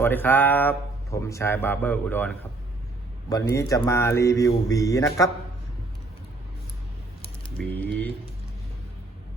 สวัสดีครับ ผมชายบาร์เบอร์อุดรครับ วันนี้จะมารีวิวหวีนะครับหวี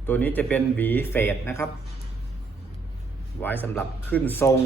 ตัวนี้จะเป็นหวีเฟดนะครับ ไว้สำหรับขึ้นทรง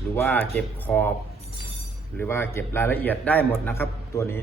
หรือว่าเก็บขอบ หรือว่าเก็บรายละเอียดได้หมดนะครับ ตัวนี้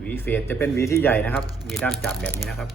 หวีเฟดจะเป็นหวีที่ใหญ่นะครับ มีด้านจับแบบนี้นะครับ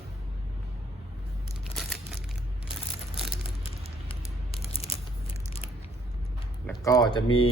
แล้วก็จะมี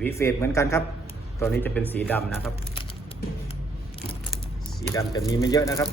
วีเฟดเหมือนกันครับ ตัวนี้จะเป็นสีดำนะครับ สีดำแต่มีไม่เยอะนะครับ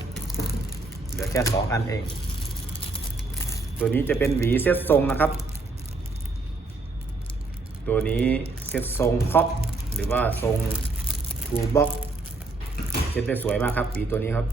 เหลือแค่สองอันเอง ตัวนี้จะเป็นหวีเซตทรงนะครับ ตัวนี้เซตทรงพ็อปหรือว่าทรงทูบ็อกเซตได้สวยมากครับหวีตัวนี้ครับ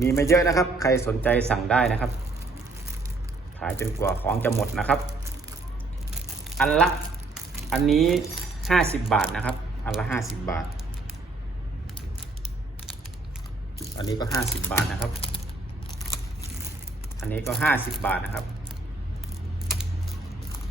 มีไม่เยอะนะครับ ใครสนใจสั่งได้นะครับายจนกว่าของจะหมดนะครับ อันละอันนี้ 50 บาทนะครับ อันละ 50 บาท อันนี้ก็ 50 บาทนะครับ อันนี้ก็ 50 บาทนะครับ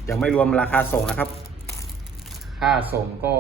ยังไม่รวมราคาส่งนะครับ ค่าส่งก็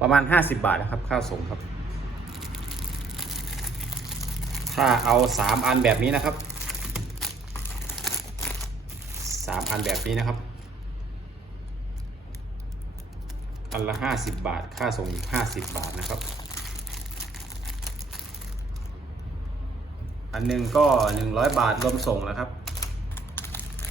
ประมาณ 50 บาทนะครับ ค่าส่งครับ ถ้าเอา 3 อันแบบนี้นะครับ สามอันแบบนี้นะครับ อันละห้าสิบบาท ค่าส่งห้าสิบบาทนะครับ อันหนึ่งก็หนึ่งร้อยบาทรวมส่งนะครับ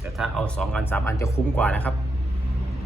แต่ถ้าเอาสองอันสามอันจะคุ้มกว่านะครับ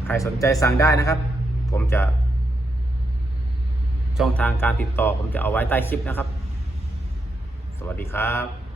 ใครสนใจสั่งได้นะครับ ผมจะ ช่องทางการติดต่อผมจะเอาไว้ใต้คลิปนะครับ สวัสดีครับ